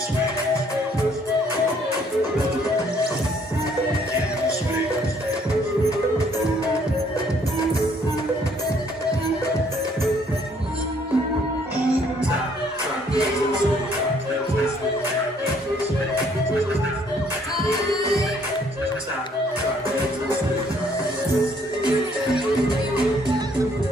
Stop.